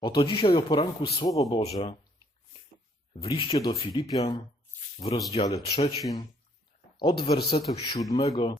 Oto dzisiaj o poranku Słowo Boże w liście do Filipian w rozdziale trzecim od wersetu siódmego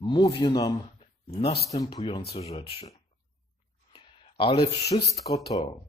mówi nam następujące rzeczy. Ale wszystko to,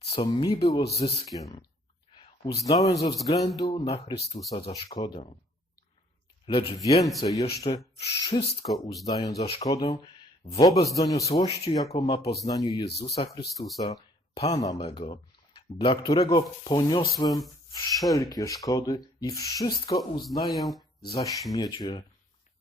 co mi było zyskiem, uznałem ze względu na Chrystusa za szkodę. Lecz więcej jeszcze wszystko uznaję za szkodę wobec doniosłości, jaką ma poznanie Jezusa Chrystusa, Pana mego, dla którego poniosłem wszelkie szkody i wszystko uznaję za śmiecie,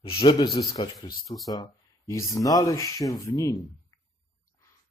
żeby zyskać Chrystusa i znaleźć się w Nim,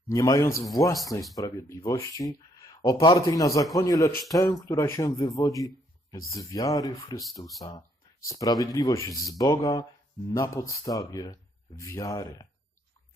nie mając własnej sprawiedliwości, opartej na zakonie, lecz tę, która się wywodzi z wiary w Chrystusa, sprawiedliwość z Boga na podstawie wiary,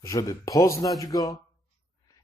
żeby poznać Go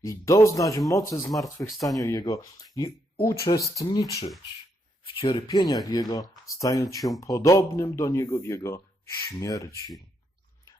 i doznać mocy zmartwychwstania Jego i uczestniczyć w cierpieniach Jego, stając się podobnym do Niego w Jego śmierci,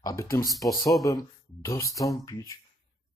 aby tym sposobem dostąpić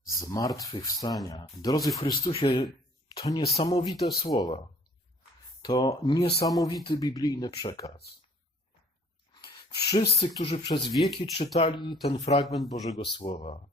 zmartwychwstania. Drodzy w Chrystusie, to niesamowite słowa. To niesamowity biblijny przekaz. Wszyscy, którzy przez wieki czytali ten fragment Bożego Słowa,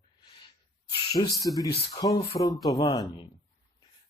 wszyscy byli skonfrontowani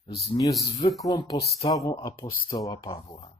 z niezwykłą postawą apostoła Pawła.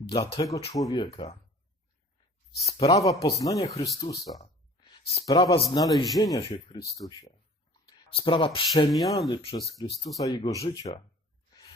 Dla tego człowieka sprawa poznania Chrystusa, sprawa znalezienia się w Chrystusie, sprawa przemiany przez Chrystusa jego życia,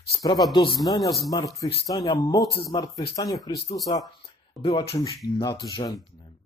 sprawa doznania zmartwychwstania, mocy zmartwychwstania Chrystusa była czymś nadrzędnym.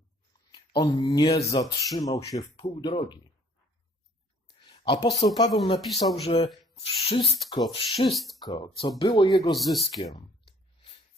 On nie zatrzymał się w pół drogi. Apostoł Paweł napisał, że wszystko, wszystko, co było jego zyskiem,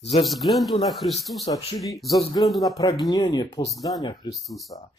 ze względu na Chrystusa, czyli ze względu na pragnienie poznania Chrystusa,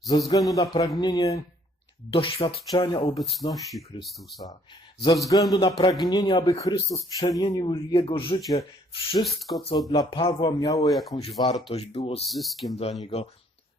ze względu na pragnienie doświadczenia obecności Chrystusa, ze względu na pragnienie, aby Chrystus przemienił jego życie, wszystko, co dla Pawła miało jakąś wartość, było zyskiem dla niego.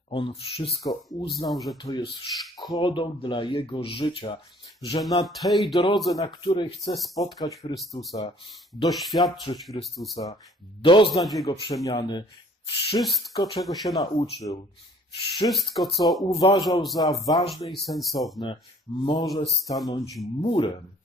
On wszystko uznał, że to jest szkodą dla jego życia, że na tej drodze, na której chce spotkać Chrystusa, doświadczyć Chrystusa, doznać Jego przemiany, wszystko, czego się nauczył, wszystko, co uważał za ważne i sensowne, może stanąć murem,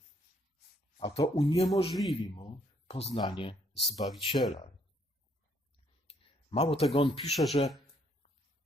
a to uniemożliwi mu poznanie Zbawiciela. Mało tego, on pisze, że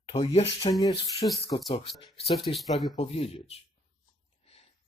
to jeszcze nie jest wszystko, co chce w tej sprawie powiedzieć.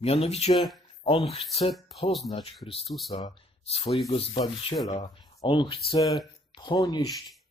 Mianowicie on chce poznać Chrystusa, swojego Zbawiciela. On chce ponieść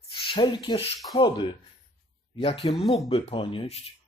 wszelkie szkody, jakie mógłby ponieść,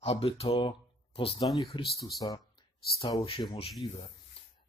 aby to poznanie Chrystusa stało się możliwe.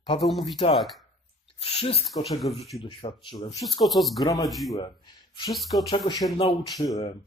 Paweł mówi tak: Wszystko, czego w życiu doświadczyłem, wszystko, co zgromadziłem, wszystko, czego się nauczyłem,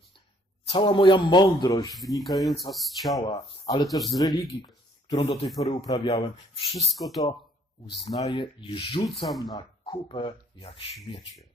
cała moja mądrość wynikająca z ciała, ale też z religii, którą do tej pory uprawiałem, wszystko to uznaję i rzucam na kupę jak śmiecie.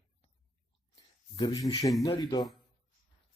Gdybyśmy sięgnęli do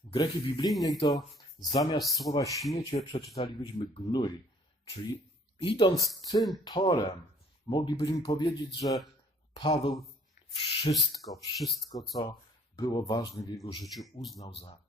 greki biblijnej, to zamiast słowa śmiecie przeczytalibyśmy gnój. Czyli idąc tym torem, moglibyśmy powiedzieć, że Paweł wszystko, wszystko, co było ważne w jego życiu, uznał za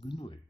gnój.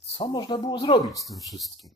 Co można było zrobić z tym wszystkim?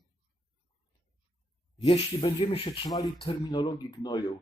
Jeśli będziemy się trzymali terminologii gnoju,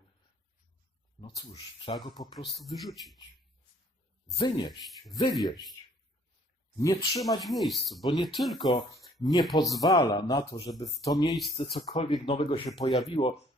no cóż, trzeba go po prostu wyrzucić, wynieść, wywieźć, nie trzymać miejscu, bo nie tylko nie pozwala na to, żeby w to miejsce cokolwiek nowego się pojawiło,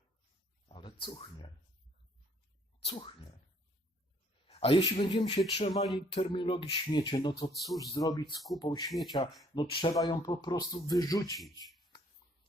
ale cuchnie. Cuchnie. A jeśli będziemy się trzymali terminologii śmiecie, no to cóż zrobić z kupą śmiecia? No trzeba ją po prostu wyrzucić.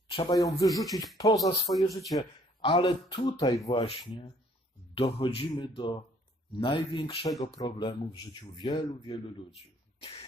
Trzeba ją wyrzucić poza swoje życie. Ale tutaj właśnie dochodzimy do największego problemu w życiu wielu, wielu ludzi.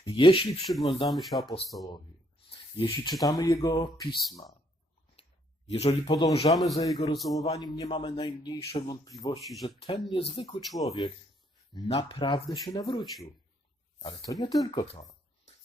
Jeśli przyglądamy się apostołowi, jeśli czytamy jego pisma, jeżeli podążamy za jego rozumowaniem, nie mamy najmniejszej wątpliwości, że ten niezwykły człowiek naprawdę się nawrócił. Ale to nie tylko to.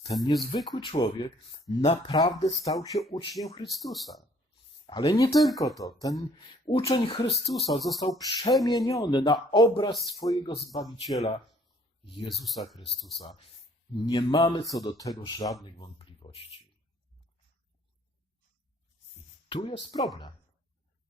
Ten niezwykły człowiek naprawdę stał się uczniem Chrystusa. Ale nie tylko to. Ten uczeń Chrystusa został przemieniony na obraz swojego Zbawiciela, Jezusa Chrystusa. Nie mamy co do tego żadnych wątpliwości. I tu jest problem,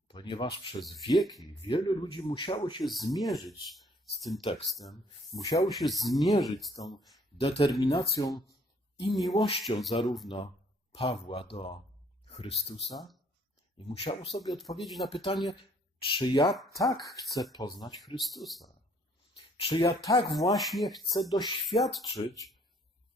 ponieważ przez wieki wielu ludzi musiało się zmierzyć z tym tekstem, musiało się zmierzyć z tą determinacją i miłością zarówno Pawła do Chrystusa, i musiało sobie odpowiedzieć na pytanie, czy ja tak chcę poznać Chrystusa? Czy ja tak właśnie chcę doświadczyć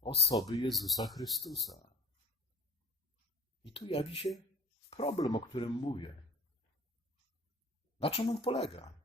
osoby Jezusa Chrystusa? I tu jawi się problem, o którym mówię. Na czym on polega?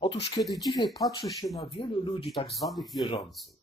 Otóż, kiedy dzisiaj patrzy się na wielu ludzi, tak zwanych wierzących,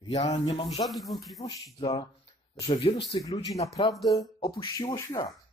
ja nie mam żadnych wątpliwości, dla, że wielu z tych ludzi naprawdę opuściło świat.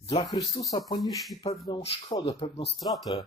Dla Chrystusa ponieśli pewną szkodę, pewną stratę,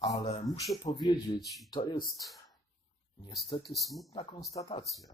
ale muszę powiedzieć, i to jest niestety smutna konstatacja,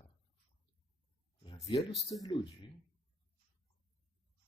że wielu z tych ludzi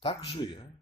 tak żyje,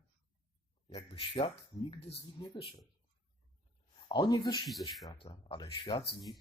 jakby świat nigdy z nich nie wyszedł. A oni wyszli ze świata, ale świat z nich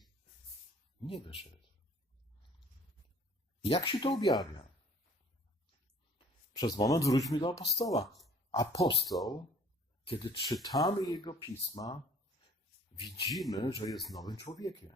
nie wyszedł. Jak się to objawia? Przez moment wróćmy do apostoła. Apostoł, kiedy czytamy jego pisma, widzimy, że jest nowym człowiekiem.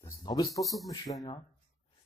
To jest nowy sposób myślenia,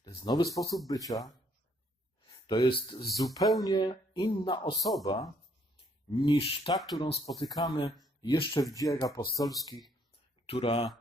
to jest nowy sposób bycia, to jest zupełnie inna osoba niż ta, którą spotykamy jeszcze w dziejach apostolskich, która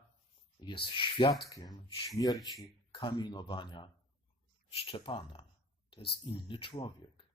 jest świadkiem śmierci, kamienowania Szczepana. To jest inny człowiek.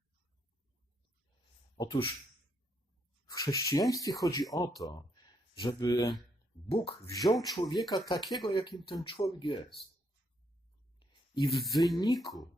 Otóż w chrześcijaństwie chodzi o to, żeby Bóg wziął człowieka takiego, jakim ten człowiek jest. I w wyniku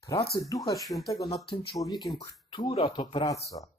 pracy Ducha Świętego nad tym człowiekiem, która to praca,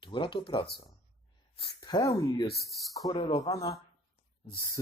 która to praca w pełni jest skorelowana z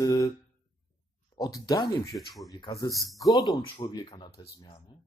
oddaniem się człowieka, ze zgodą człowieka na te zmiany,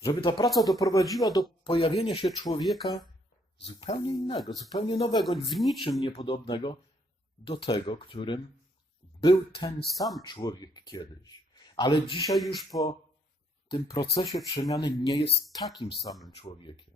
żeby ta praca doprowadziła do pojawienia się człowieka zupełnie innego, zupełnie nowego, w niczym niepodobnego do tego, którym był ten sam człowiek kiedyś. Ale dzisiaj już po tym procesie przemiany nie jest takim samym człowiekiem.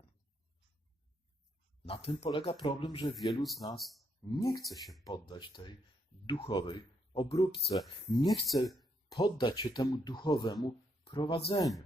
Na tym polega problem, że wielu z nas nie chce się poddać tej duchowej obróbce, nie chce poddać się temu duchowemu prowadzeniu.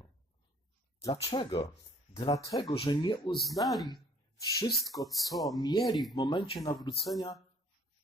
Dlaczego? Dlatego, że nie uznali wszystko, co mieli w momencie nawrócenia,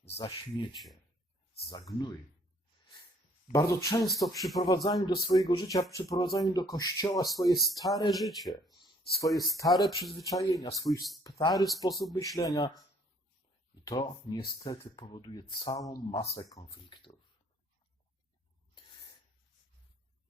za śmiecie, za gnój. Bardzo często przyprowadzaniu do swojego życia, przyprowadzaniu do kościoła swoje stare życie, swoje stare przyzwyczajenia, swój stary sposób myślenia. I to niestety powoduje całą masę konfliktów.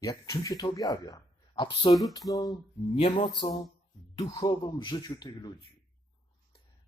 Jak, czym się to objawia? Absolutną niemocą duchową w życiu tych ludzi.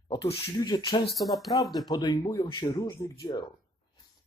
Otóż ci ludzie często naprawdę podejmują się różnych dzieł.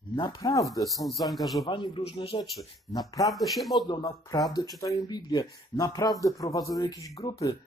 Naprawdę są zaangażowani w różne rzeczy. Naprawdę się modlą, naprawdę czytają Biblię, naprawdę prowadzą jakieś grupy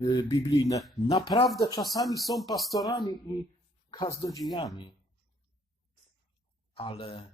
y, biblijne, naprawdę czasami są pastorami i kaznodziejami. Ale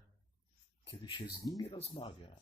kiedy się z nimi rozmawia,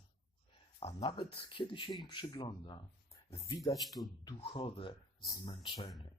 a nawet kiedy się im przygląda, widać to duchowe zmęczenie.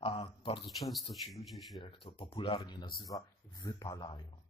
A bardzo często ci ludzie się, jak to popularnie nazywa, wypalają.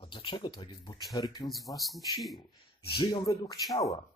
A dlaczego tak jest? Bo czerpią z własnych sił, żyją według ciała.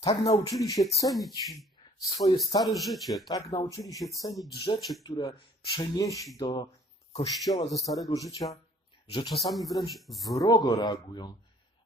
Tak nauczyli się cenić swoje stare życie, tak nauczyli się cenić rzeczy, które przenieśli do kościoła ze starego życia, że czasami wręcz wrogo reagują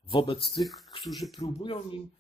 wobec tych, którzy próbują im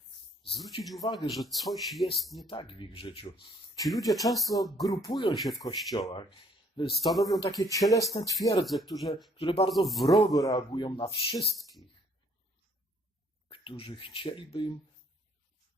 zwrócić uwagę, że coś jest nie tak w ich życiu. Ci ludzie często grupują się w kościołach, stanowią takie cielesne twierdze, które, które bardzo wrogo reagują na wszystkich, którzy chcieliby im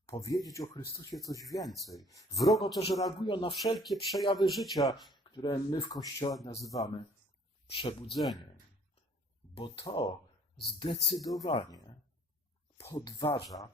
powiedzieć o Chrystusie coś więcej. Wrogo też reagują na wszelkie przejawy życia, które my w kościołach nazywamy przebudzeniem, bo to zdecydowanie podważa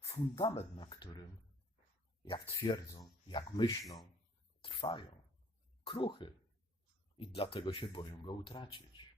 fundament, na którym jak twierdzą, jak myślą, trwają. Kruchy. I dlatego się boją go utracić.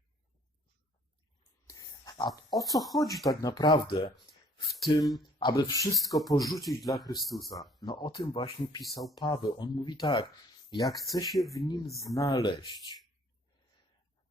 A o co chodzi tak naprawdę w tym, aby wszystko porzucić dla Chrystusa? No o tym właśnie pisał Paweł. On mówi tak, jak chce się w nim znaleźć.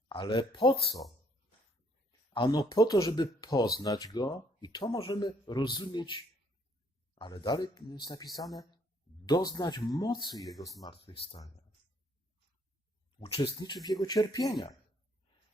Ale po co? Ano po to, żeby poznać go, i to możemy rozumieć, ale dalej jest napisane, doznać mocy jego zmartwychwstania, uczestniczyć w jego cierpieniach,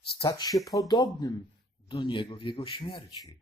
stać się podobnym do niego w jego śmierci.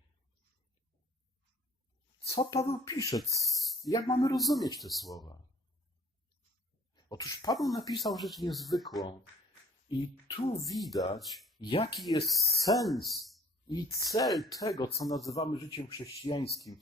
Co Paweł pisze? Jak mamy rozumieć te słowa? Otóż Paweł napisał rzecz niezwykłą, i tu widać, jaki jest sens i cel tego, co nazywamy życiem chrześcijańskim.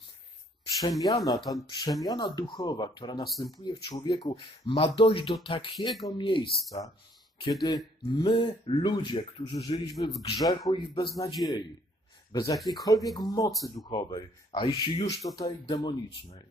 Przemiana, ta przemiana duchowa, która następuje w człowieku, ma dojść do takiego miejsca, kiedy my, ludzie, którzy żyliśmy w grzechu i w beznadziei, bez jakiejkolwiek mocy duchowej, a jeśli już to tej demonicznej,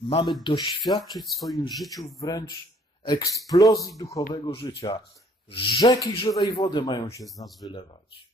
mamy doświadczyć w swoim życiu wręcz eksplozji duchowego życia. Rzeki żywej wody mają się z nas wylewać.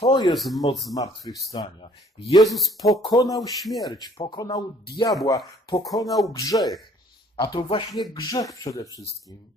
To jest moc zmartwychwstania. Jezus pokonał śmierć, pokonał diabła, pokonał grzech. A to właśnie grzech przede wszystkim.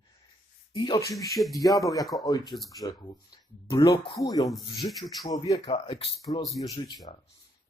I oczywiście diabeł jako ojciec grzechu blokują w życiu człowieka eksplozję życia.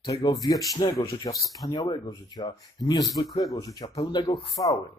Tego wiecznego życia, wspaniałego życia, niezwykłego życia, pełnego chwały.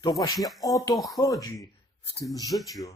To właśnie o to chodzi w tym życiu,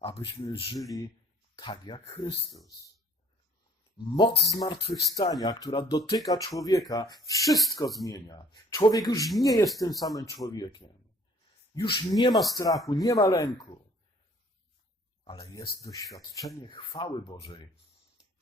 abyśmy żyli tak jak Chrystus. Moc zmartwychwstania, która dotyka człowieka, wszystko zmienia. Człowiek już nie jest tym samym człowiekiem. Już nie ma strachu, nie ma lęku, ale jest doświadczenie chwały Bożej.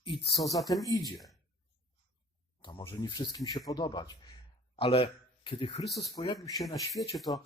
I co za tym idzie? To może nie wszystkim się podobać, ale kiedy Chrystus pojawił się na świecie, to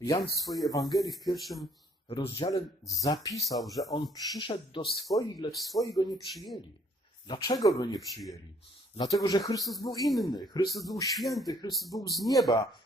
Jan w swojej Ewangelii w pierwszym rozdziale zapisał, że on przyszedł do swoich, lecz swoi go nie przyjęli. Dlaczego go nie przyjęli? Dlatego, że Chrystus był inny, Chrystus był święty, Chrystus był z nieba,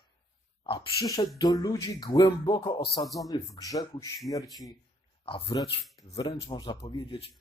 a przyszedł do ludzi głęboko osadzonych w grzechu, śmierci, a wręcz, wręcz można powiedzieć,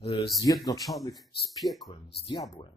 e, zjednoczonych z piekłem, z diabłem.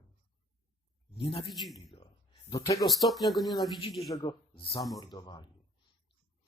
Nienawidzili go. Do tego stopnia go nienawidzili, że go zamordowali.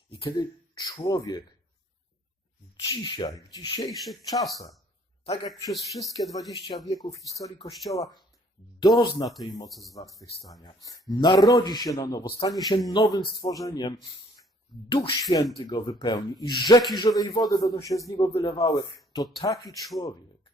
I kiedy człowiek dzisiaj, w dzisiejszych czasach, tak jak przez wszystkie 20 wieków historii Kościoła, dozna tej mocy zmartwychwstania, narodzi się na nowo, stanie się nowym stworzeniem, Duch Święty go wypełni i rzeki żywej wody będą się z niego wylewały, to taki człowiek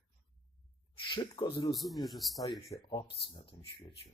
szybko zrozumie, że staje się obcy na tym świecie.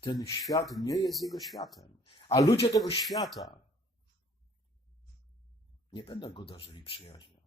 Ten świat nie jest jego światem, a ludzie tego świata nie będą go darzyli przyjaźnią,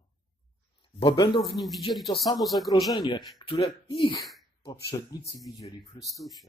bo będą w nim widzieli to samo zagrożenie, które ich poprzednicy widzieli w Chrystusie.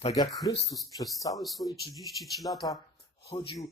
Tak jak Chrystus przez całe swoje 33 lata chodził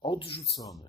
odrzucony,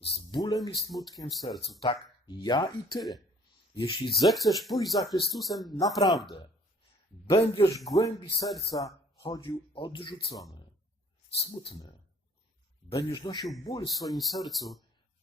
z bólem i smutkiem w sercu, tak ja i ty, jeśli zechcesz pójść za Chrystusem naprawdę, będziesz głębi serca chodził odrzucony, smutny, Będziesz nosił ból w swoim sercu,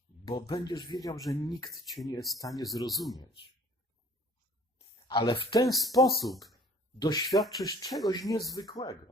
bo będziesz wiedział, że nikt cię nie jest w stanie zrozumieć. Ale w ten sposób doświadczysz czegoś niezwykłego.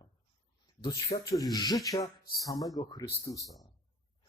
Doświadczysz życia samego Chrystusa.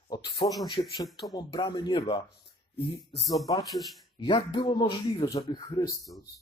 Otworzą się przed Tobą bramy nieba i zobaczysz, jak było możliwe, żeby Chrystus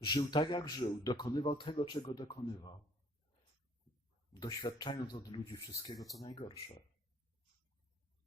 żył tak, jak żył, dokonywał tego, czego dokonywał doświadczając od ludzi wszystkiego, co najgorsze.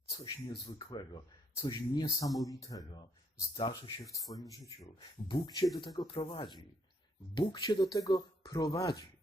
Coś niezwykłego, coś niesamowitego zdarzy się w Twoim życiu. Bóg Cię do tego prowadzi. Bóg Cię do tego prowadzi.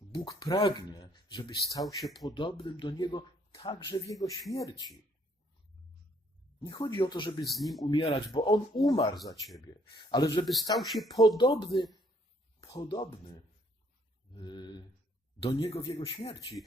Bóg pragnie, żebyś stał się podobnym do Niego także w Jego śmierci. Nie chodzi o to, żeby z Nim umierać, bo On umarł za Ciebie, ale żeby stał się podobny, podobny yy, do Niego w Jego śmierci.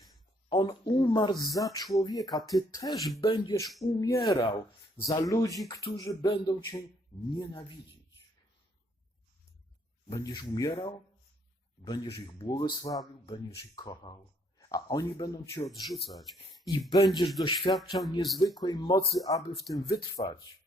On umarł za człowieka. Ty też będziesz umierał za ludzi, którzy będą Cię nienawidzić. Będziesz umierał, będziesz ich błogosławił, będziesz ich kochał, a oni będą cię odrzucać i będziesz doświadczał niezwykłej mocy, aby w tym wytrwać.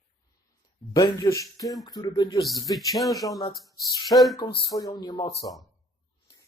Będziesz tym, który będziesz zwyciężał nad wszelką swoją niemocą.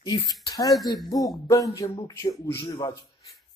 I wtedy Bóg będzie mógł Cię używać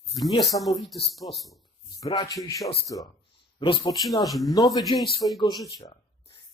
w niesamowity sposób. Bracie i siostro, rozpoczynasz nowy dzień swojego życia.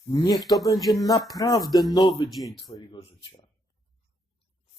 Niech to będzie naprawdę nowy dzień Twojego życia.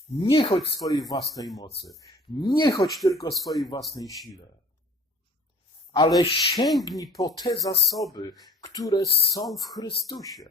Nie chodź swojej własnej mocy, nie chodź tylko swojej własnej sile, ale sięgnij po te zasoby, które są w Chrystusie.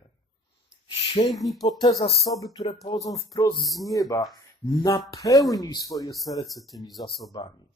Sięgnij po te zasoby, które pochodzą wprost z nieba. Napełnij swoje serce tymi zasobami.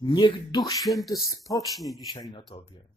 Niech Duch Święty spocznie dzisiaj na Tobie.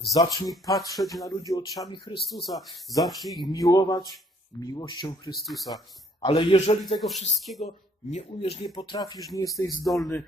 Zacznij patrzeć na ludzi oczami Chrystusa. Zacznij ich miłować miłością Chrystusa. Ale jeżeli tego wszystkiego nie umiesz, nie potrafisz, nie jesteś zdolny,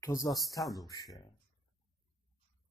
to zastanów się,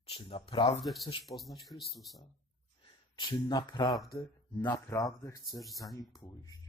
czy naprawdę chcesz poznać Chrystusa? Czy naprawdę, naprawdę chcesz za nim pójść?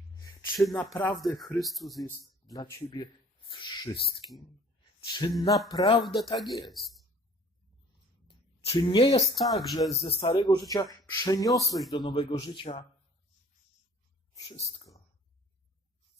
Czy naprawdę Chrystus jest dla ciebie wszystkim? Czy naprawdę tak jest? Czy nie jest tak, że ze starego życia przeniosłeś do nowego życia wszystko,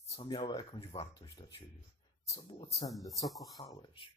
co miało jakąś wartość dla ciebie, co było cenne, co kochałeś?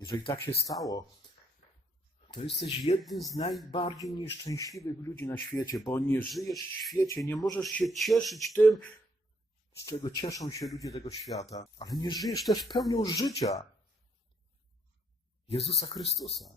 Jeżeli tak się stało, to jesteś jednym z najbardziej nieszczęśliwych ludzi na świecie, bo nie żyjesz w świecie, nie możesz się cieszyć tym, z czego cieszą się ludzie tego świata, ale nie żyjesz też pełnią życia Jezusa Chrystusa.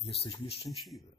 Jesteś nieszczęśliwy.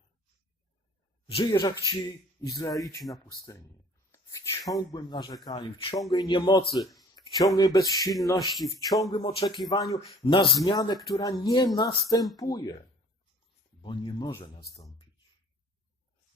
Żyjesz jak ci Izraelici na pustyni, w ciągłym narzekaniu, w ciągłej niemocy, w ciągłej bezsilności, w ciągłym oczekiwaniu na zmianę, która nie następuje, bo nie może nastąpić.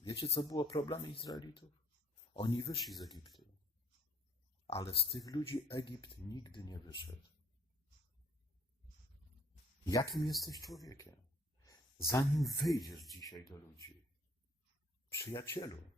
Wiecie, co było problemem Izraelitów? Oni wyszli z Egiptu, ale z tych ludzi Egipt nigdy nie wyszedł. Jakim jesteś człowiekiem? Zanim wyjdziesz dzisiaj do ludzi, przyjacielu,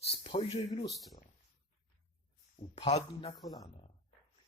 spojrzyj w lustro upadnij na kolana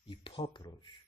i poproś,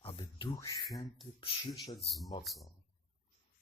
aby Duch Święty przyszedł z mocą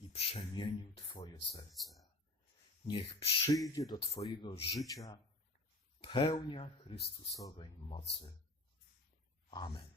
i przemienił Twoje serce. Niech przyjdzie do Twojego życia pełnia Chrystusowej mocy. Amen.